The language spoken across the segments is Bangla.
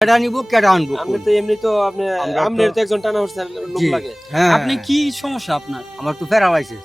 কেডা নিব কেডা আনব আপনি তো এমনি তো আপনি আপনার তো একজন টানা উঠছে লোক লাগে। হ্যাঁ। আপনি কি সমস্যা আপনার? আমার তো প্যারালাইসিস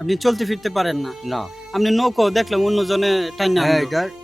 আপনি চলতে ফিরতে পারেন না। না। আপনি নৌকো দেখলাম অন্যজনে টাইনা হ্যাঁ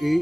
এই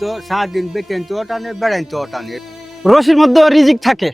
তো সারাদিন বেতেন তো টানে তো টানে। রশির মধ্যে রিজিক থাকে।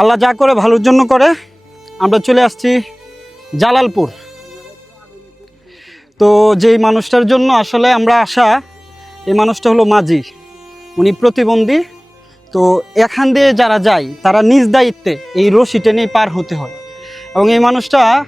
আল্লাহ যা করে ভালোর জন্য করে। আমরা চলে আসছি জালালপুর। তো যেই মানুষটার জন্য আসলে আমরা আসা এই মানুষটা হলো মাঝি উনি প্রতিবন্ধী। তো এখান দিয়ে যারা যায়, তারা নিজ দায়িত্বে এই রশি টেনেই পার হতে হয়। এবং এই মানুষটা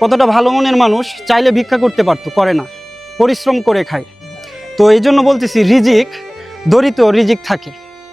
কতটা ভালো মনের মানুষ, চাইলে ভিক্ষা করতে পারতো, করে না। পরিশ্রম করে খায়। তো এই জন্য বলতেছি, রিজিক, দরিদ্র রিজিক থাকে।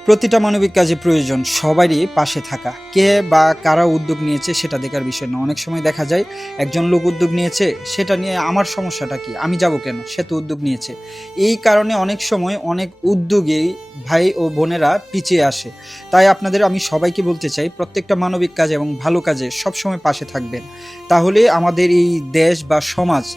প্রতিটা মানবিক কাজে প্রয়োজন সবারই পাশে থাকা। কে বা কারা উদ্যোগ নিয়েছে সেটা দেখার বিষয় না। অনেক সময় দেখা যায়, একজন লোক উদ্যোগ নিয়েছে, সেটা নিয়ে আমার সমস্যাটা কি? আমি যাব কেন? সে তো উদ্যোগ নিয়েছে। এই কারণে অনেক সময় অনেক উদ্যোগেই ভাই ও বোনেরা পিছিয়ে আসে। তাই আপনাদের, আমি সবাইকে বলতে চাই, প্রত্যেকটা মানবিক কাজ এবং ভালো কাজে সবসময় পাশে থাকবেন। তাহলে আমাদের এই দেশ বা সমাজ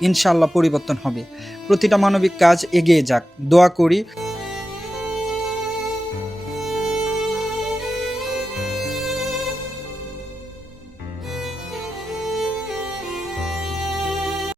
ইনশাল্লাহ পরিবর্তন হবে। প্রতিটা মানবিক কাজ এগিয়ে যাক। দোয়া করি।